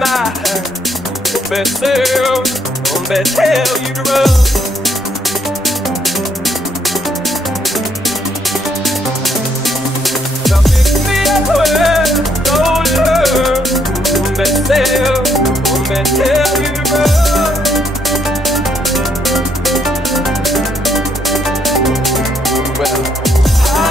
my best self, don't bet tell you to run.